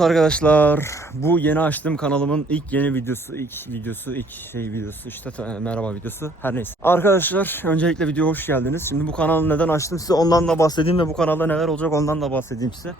Arkadaşlar bu yeni açtığım kanalımın ilk yeni videosu, ilk videosu, ilk şey videosu işte ta- merhaba videosu her neyse. Arkadaşlar öncelikle videoya hoş geldiniz. Şimdi bu kanalı neden açtım size ondan da bahsedeyim ve bu kanalda neler olacak ondan da bahsedeyim size.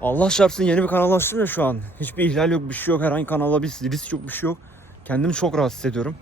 Allah şartsın yeni bir kanal açtım ya şu an. Hiçbir ihlal yok, bir şey yok, herhangi kanala bir risk yok, bir şey yok. Kendimi çok rahatsız ediyorum.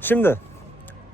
Şimdi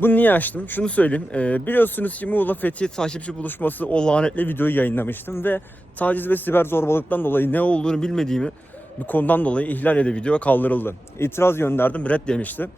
bunu niye açtım? Şunu söyleyeyim. Ee, biliyorsunuz ki Muğla Fethiye takipçi buluşması o lanetli videoyu yayınlamıştım ve taciz ve siber zorbalıktan dolayı ne olduğunu bilmediğimi bir konudan dolayı ihlal edildi video kaldırıldı. İtiraz gönderdim, red demişti.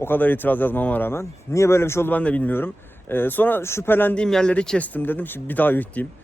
O kadar itiraz yazmama rağmen. Niye böyle bir şey oldu ben de bilmiyorum. Ee, sonra şüphelendiğim yerleri kestim dedim ki bir daha yükleyeyim.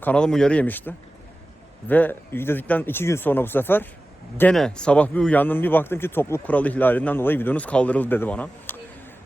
Kanalım uyarı yemişti. Ve yükledikten iki gün sonra bu sefer gene sabah bir uyandım bir baktım ki topluluk kuralı ihlalinden dolayı videonuz kaldırıldı dedi bana.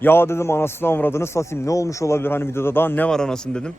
Ya dedim anasını avradını satayım ne olmuş olabilir hani videoda daha ne var anasını dedim.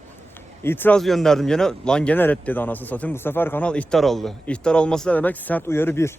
İtiraz gönderdim gene lan gene reddedi anasını satayım bu sefer kanal ihtar aldı. İhtar alması ne demek sert uyarı bir.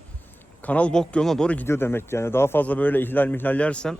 Kanal bok yoluna doğru gidiyor demek yani daha fazla böyle ihlal mihlal yersem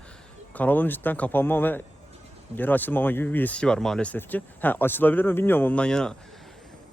kanalın cidden kapanma ve geri açılmama gibi bir riski var maalesef ki. Ha açılabilir mi bilmiyorum ondan yana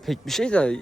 pek bir şey de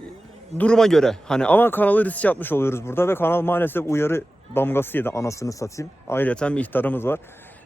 duruma göre hani ama kanalı riske atmış oluyoruz burada ve kanal maalesef uyarı damgası yedi anasını satayım. Ayrıca bir ihtarımız var.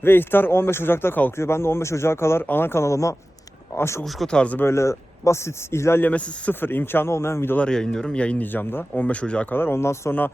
Ve ihtar 15 Ocak'ta kalkıyor. Ben de 15 Ocak'a kadar ana kanalıma aşk kuşku tarzı böyle basit ihlal yemesi sıfır imkanı olmayan videolar yayınlıyorum. Yayınlayacağım da 15 Ocak'a kadar. Ondan sonra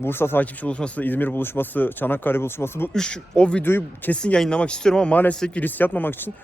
Bursa takipçi buluşması, İzmir buluşması, Çanakkale buluşması bu üç o videoyu kesin yayınlamak istiyorum ama maalesef ki risk atmamak için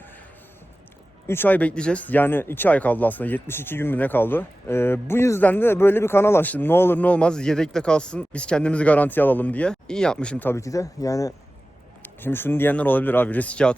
3 ay bekleyeceğiz. Yani 2 ay kaldı aslında. 72 gün mü ne kaldı? Ee, bu yüzden de böyle bir kanal açtım. Ne olur ne olmaz yedekte kalsın. Biz kendimizi garantiye alalım diye. İyi yapmışım tabii ki de. Yani şimdi şunu diyenler olabilir abi riske at.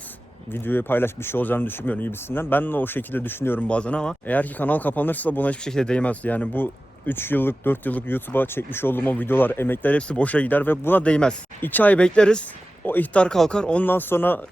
Videoyu paylaş bir şey olacağını düşünmüyorum gibisinden. Ben de o şekilde düşünüyorum bazen ama eğer ki kanal kapanırsa buna hiçbir şekilde değmez. Yani bu 3 yıllık 4 yıllık YouTube'a çekmiş olduğum o videolar, emekler hepsi boşa gider ve buna değmez. 2 ay bekleriz. O ihtar kalkar. Ondan sonra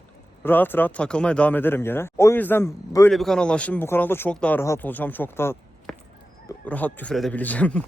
rahat rahat takılmaya devam ederim gene. O yüzden böyle bir kanal açtım. Bu kanalda çok daha rahat olacağım. Çok daha rahat küfür edebileceğim.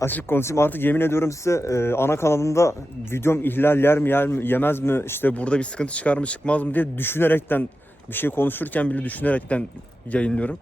Açık konuşayım artık yemin ediyorum size e, ana kanalımda videom ihlal yer mi yer mi yemez mi işte burada bir sıkıntı çıkar mı çıkmaz mı diye düşünerekten bir şey konuşurken bile düşünerekten yayınlıyorum.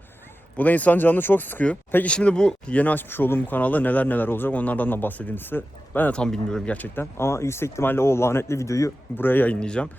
Bu da insan canını çok sıkıyor. Peki şimdi bu yeni açmış olduğum bu kanalda neler neler olacak onlardan da bahsedeyim size. Ben de tam bilmiyorum gerçekten ama yüksek ihtimalle o lanetli videoyu buraya yayınlayacağım.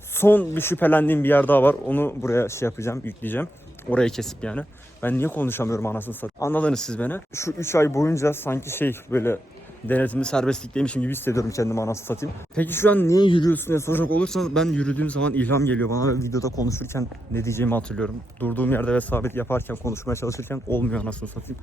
Son bir şüphelendiğim bir yer daha var. Onu buraya şey yapacağım, yükleyeceğim. Orayı kesip yani. Ben niye konuşamıyorum anasını satayım. Anladınız siz beni. Şu 3 ay boyunca sanki şey böyle denetimli serbestlikteymişim gibi hissediyorum kendimi anasını satayım. Peki şu an niye yürüyorsun diye soracak olursanız ben yürüdüğüm zaman ilham geliyor bana videoda konuşurken ne diyeceğimi hatırlıyorum. Durduğum yerde ve sabit yaparken konuşmaya çalışırken olmuyor anasını satayım.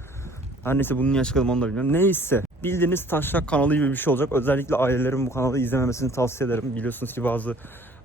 Her neyse bunun niye açıkladım onu da bilmiyorum. Neyse bildiğiniz taşak kanalı gibi bir şey olacak. Özellikle ailelerin bu kanalı izlememesini tavsiye ederim. Biliyorsunuz ki bazı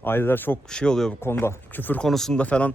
aileler çok şey oluyor bu konuda. Küfür konusunda falan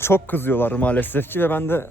çok kızıyorlar maalesef ki ve ben de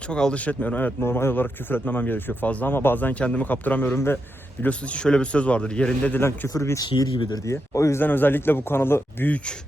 çok aldırış etmiyorum. Evet normal olarak küfür etmemem gerekiyor fazla ama bazen kendimi kaptıramıyorum ve biliyorsunuz ki şöyle bir söz vardır. Yerinde edilen küfür bir şiir gibidir diye. O yüzden özellikle bu kanalı büyük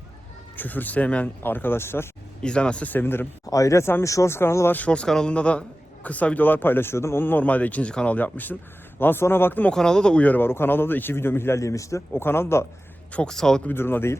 küfür sevmeyen arkadaşlar izlemezse sevinirim. Ayrıca bir Shorts kanalı var. Shorts kanalında da kısa videolar paylaşıyordum. Onu normalde ikinci kanal yapmıştım. Lan sonra baktım o kanalda da uyarı var. O kanalda da iki video ihlal yemişti. O kanal da çok sağlıklı bir durumda değil.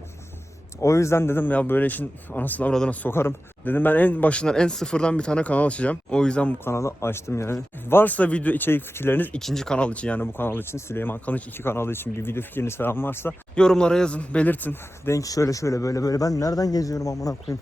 O yüzden dedim ya böyle işin anasını avradına sokarım. Dedim ben en başından en sıfırdan bir tane kanal açacağım. O yüzden bu kanalı açtım yani. Varsa video içerik fikirleriniz ikinci kanal için yani bu kanal için Süleyman Kanıç iki kanalı için bir video fikriniz falan varsa yorumlara yazın belirtin. Denk şöyle şöyle böyle böyle ben nereden geziyorum amına koyayım.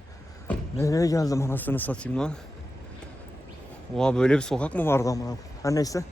Nereye geldim anasını satayım lan. Oha böyle bir sokak mı vardı amına koyayım. Her neyse.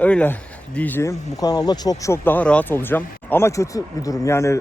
Öyle diyeceğim. Bu kanalda çok çok daha rahat olacağım. Ama kötü bir durum yani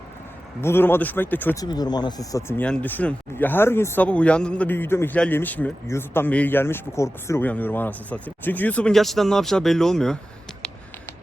bu duruma düşmek de kötü bir durum anasını satayım. Yani düşünün her gün sabah uyandığımda bir videom ihlal yemiş mi? YouTube'dan mail gelmiş bir korkusuyla uyanıyorum anasını satayım. Çünkü YouTube'un gerçekten ne yapacağı belli olmuyor.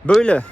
Böyle.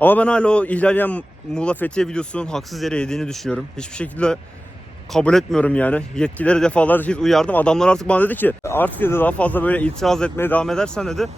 Ama ben hala o ihlal yiyen Muğla Fethiye videosunun haksız yere yediğini düşünüyorum. Hiçbir şekilde kabul etmiyorum yani. Yetkilileri defalarca uyardım. Adamlar artık bana dedi ki artık dedi daha fazla böyle itiraz etmeye devam edersen dedi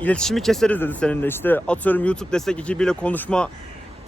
iletişimi keseriz dedi seninle. İşte atıyorum YouTube destek ekibiyle konuşma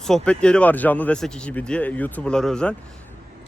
sohbetleri var canlı destek ekibi diye YouTuber'lara özel.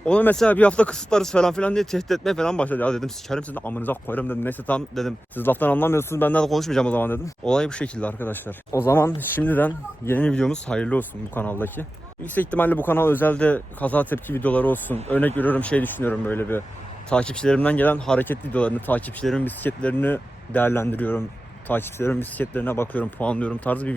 Onu mesela bir hafta kısıtlarız falan filan diye tehdit etmeye falan başladı. Ya dedim sikerim seni amınıza koyarım dedim. Neyse tamam dedim. Siz laftan anlamıyorsunuz benden de konuşmayacağım o zaman dedim. Olay bu şekilde arkadaşlar. O zaman şimdiden yeni videomuz hayırlı olsun bu kanaldaki. Yüksek ihtimalle bu kanal özelde kaza tepki videoları olsun. Örnek veriyorum şey düşünüyorum böyle bir. Takipçilerimden gelen hareket videolarını, takipçilerimin bisikletlerini değerlendiriyorum. Takipçilerimin bisikletlerine bakıyorum, puanlıyorum tarzı bir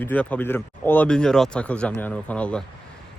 video yapabilirim. Olabildiğince rahat takılacağım yani bu kanalda.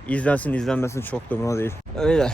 İzlensin izlenmesin çok da buna değil. Öyle.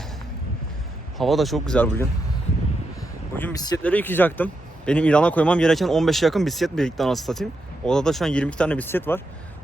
Hava da çok güzel bugün. Bugün bisikletleri yıkayacaktım. Benim ilana koymam gereken 15'e yakın bisiklet birlikte anası satayım. Odada şu an 22 tane bisiklet var.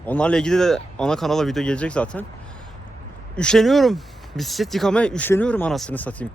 Onlarla ilgili de ana kanala video gelecek zaten. Üşeniyorum. Bisiklet yıkamaya üşeniyorum anasını satayım.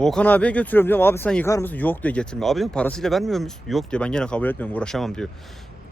Volkan abiye götürüyorum diyorum abi sen yıkar mısın? Yok diyor getirme. Abi diyorum parasıyla vermiyor muyuz? Yok diyor ben gene kabul etmiyorum uğraşamam diyor.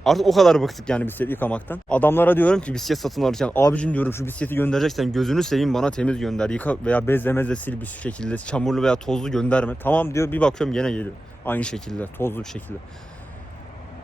Artık o kadar bıktık yani bisiklet yıkamaktan. Adamlara diyorum ki bisiklet satın alırken abicim diyorum şu bisikleti göndereceksen gözünü seveyim bana temiz gönder. Yıka veya bezle mezle sil bir şekilde çamurlu veya tozlu gönderme. Tamam diyor bir bakıyorum gene geliyor. Aynı şekilde tozlu bir şekilde.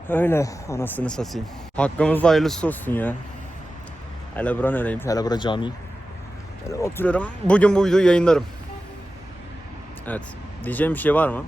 Öyle anasını satayım. Hakkımızda hayırlısı olsun ya. Hele bura nereymiş? Hele bura cami. Hele oturuyorum. Bugün bu videoyu yayınlarım. Evet. Diyeceğim bir şey var mı?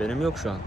Benim yok şu an.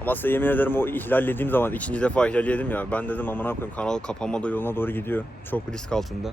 Ama size yemin ederim o ihlallediğim zaman ikinci defa ihlalledim ya. Ben dedim amına koyayım kanal kapanma da yoluna doğru gidiyor. Çok risk altında.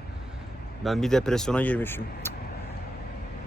Ben bir depresyona girmişim.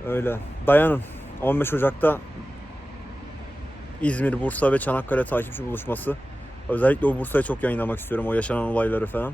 Öyle. Dayanın. 15 Ocak'ta İzmir, Bursa ve Çanakkale takipçi buluşması. Özellikle o Bursa'yı çok yayınlamak istiyorum. O yaşanan olayları falan.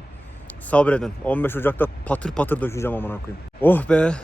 Sabredin. 15 Ocak'ta patır patır dökeceğim amına koyayım. Oh be.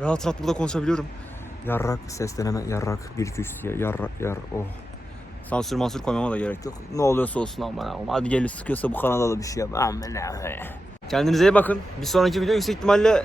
Rahat rahat burada konuşabiliyorum. Yarrak ses deneme. Yarrak 1 2 3 diye. Yarrak yar. Oh. Sansür mansür koymama da gerek yok. Ne oluyorsa olsun amına koyayım. Hadi gelin sıkıyorsa bu kanalda da bir şey yap. Koyayım. Kendinize iyi bakın. Bir sonraki video yüksek ihtimalle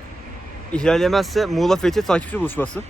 ihlallemezse Muğla Fethi takipçi buluşması.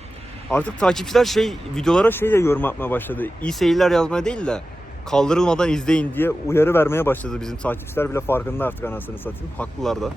Artık takipçiler şey videolara şey de yorum yapmaya başladı. İyi seyirler yazmaya değil de kaldırılmadan izleyin diye uyarı vermeye başladı bizim takipçiler bile farkında artık anasını satayım. Haklılar da.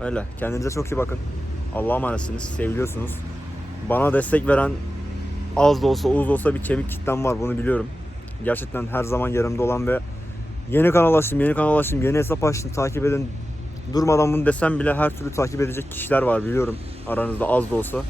Öyle. Kendinize çok iyi bakın. Allah'a emanetsiniz. Seviliyorsunuz. Bana destek veren az da olsa uz da olsa bir kemik kitlem var bunu biliyorum. Gerçekten her zaman yanımda olan ve yeni kanal açtım, yeni kanal açtım, yeni hesap açtım, takip edin. Durmadan bunu desem bile her türlü takip edecek kişiler var biliyorum aranızda az da olsa.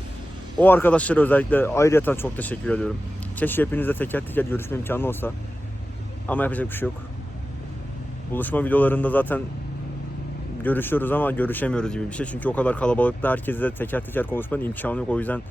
O arkadaşlara özellikle ayrıyeten çok teşekkür ediyorum. Keşke hepinizle teker teker görüşme imkanı olsa. Ama yapacak bir şey yok. Buluşma videolarında zaten görüşüyoruz ama görüşemiyoruz gibi bir şey. Çünkü o kadar kalabalıkta herkesle teker teker konuşmanın imkanı yok. O yüzden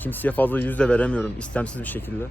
kimseye fazla yüz de veremiyorum istemsiz bir şekilde.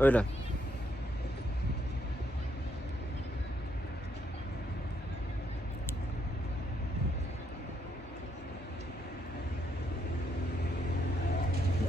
Öyle.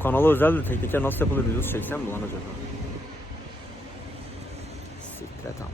Kanala özel de tek teker nasıl yapılır videosu çeksem mi lan acaba? Sikret ama.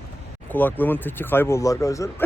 Kulaklığımın teki kayboldu arkadaşlar.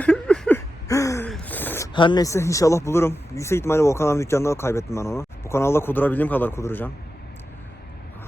Her neyse inşallah bulurum. Yüksek ihtimalle Volkan abi dükkanında kaybettim ben onu. Bu kanalda kudurabildiğim kadar kuduracağım.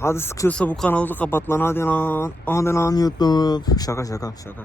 Hadi sıkıyorsa bu kanalı da kapat lan hadi lan. Hadi lan YouTube. Şaka şaka şaka.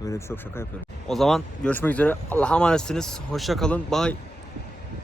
Böyle bir şey yok şaka yapıyorum. O zaman görüşmek üzere. Allah'a emanetsiniz. Hoşça kalın. Bye.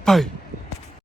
Bye.